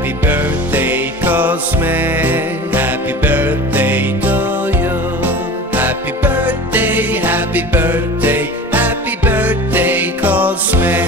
Happy birthday, Cosme. Happy birthday to you. Happy birthday, happy birthday, happy birthday, Cosme.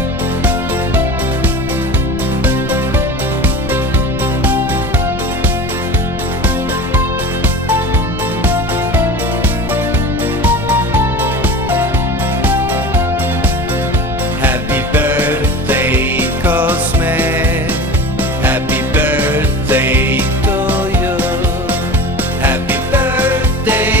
day.